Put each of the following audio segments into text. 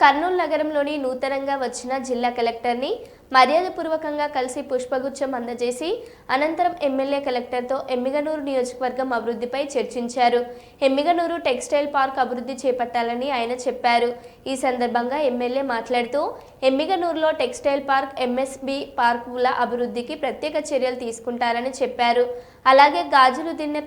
కర్నూలు నగరంలోని నూతనంగా వచ్చిన జిల్లా కలెక్టర్ని మర్యాదపూర్వకంగా కలిసి పుష్పగుచ్చం అందజేసి అనంతరం ఎమ్మెల్యే కలెక్టర్తో ఎమ్మిగనూరు నియోజకవర్గం అభివృద్ధిపై చర్చించారు. ఎమ్మిగనూరు టెక్స్టైల్ పార్క్ అభివృద్ధి చేపట్టాలని ఆయన చెప్పారు. ఈ సందర్భంగా ఎమ్మెల్యే మాట్లాడుతూ ఎమ్మిగనూరులో టెక్స్టైల్ పార్క్ ఎంఎస్బి పార్కుల అభివృద్ధికి ప్రత్యేక చర్యలు తీసుకుంటారని చెప్పారు. అలాగే గాజులు దిన్నె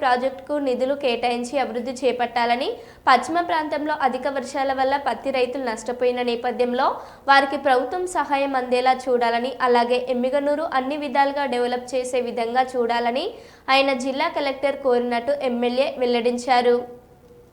ప్రాజెక్టుకు నిధులు కేటాయించి అభివృద్ధి చేపట్టాలని పశ్చిమ ప్రాంతంలో అధిక వర్షాల వల్ల పత్తి రైతులు నష్టపోయిన నేపథ్యంలో వారికి ప్రభుత్వం సహాయం అందేలా చూడాలి చూడాలని అలాగే ఎమ్మిగనూరు అన్ని విధాలుగా డెవలప్ చేసే విధంగా చూడాలని ఆయన జిల్లా కలెక్టర్ కోరినట్టు ఎమ్మెల్యే వెల్లడించారు.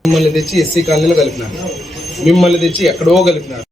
మిమ్మల్ని తెచ్చి ఎస్సీ కాలనీలో కలిపినారు. మిమ్మల్ని తెచ్చి ఎక్కడో కలిపినారు.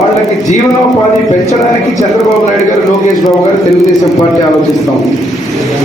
వాళ్ళకి జీవనోపాధి పెంచడానికి చంద్రబాబు నాయుడు గారు లోకేష్ బాబు గారు తెలుగుదేశం పార్టీ ఆలోచిస్తాం.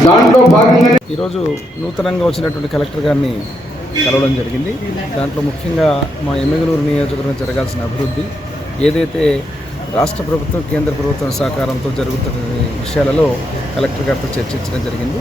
దాంట్లో భాగంగా ఈరోజు నూతనంగా వచ్చినటువంటి కలెక్టర్ గారిని కలవడం జరిగింది. దాంట్లో ముఖ్యంగా మా ఎమ్మెగనూరు నియోజకవర్గం జరగాల్సిన అభివృద్ధి ఏదైతే రాష్ట్ర ప్రభుత్వం కేంద్ర ప్రభుత్వం సహకారంతో జరుగుతున్న విషయాలలో కలెక్టర్ గారితో చర్చించడం జరిగింది.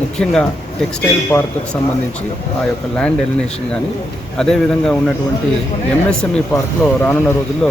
ముఖ్యంగా టెక్స్టైల్ పార్కుకు సంబంధించి ఆ యొక్క ల్యాండ్ ఎలినేషన్ కానీ అదేవిధంగా ఉన్నటువంటి ఎంఎస్ఎంఈ పార్క్లో రానున్న రోజుల్లో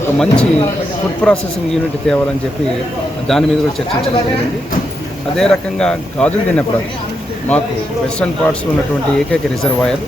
ఒక మంచి ఫుడ్ ప్రాసెసింగ్ యూనిట్ తేవాలని చెప్పి దాని మీద కూడా చర్చించడం జరిగింది. అదే రకంగా గాజులు తిన్న మాకు వెస్ట్రన్ పార్ట్స్లో ఉన్నటువంటి ఏకైక రిజర్వాయర్.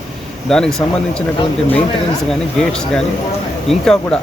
దానికి సంబంధించినటువంటి మెయింటెనెన్స్ కానీ గేట్స్ కానీ ఇంకా కూడా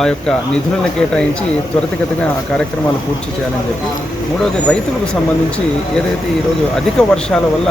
ఆ యొక్క నిధులను కేటాయించి త్వరితగతిన ఆ కార్యక్రమాలు పూర్తి చేయాలని చెప్పి. మూడవది రైతులకు సంబంధించి ఏదైతే ఈరోజు అధిక వర్షాల వల్ల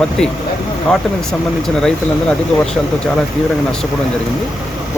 పత్తి కాటన్కి సంబంధించిన రైతులందరూ అధిక వర్షాలతో చాలా తీవ్రంగా నష్టపోవడం జరిగింది.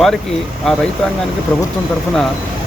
వారికి ఆ రైతాంగానికి ప్రభుత్వం తరఫున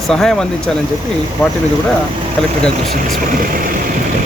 సహాయం అందించాలని చెప్పి వాటి మీద కూడా కలెక్టర్ గారి దృష్టి తీసుకోవడం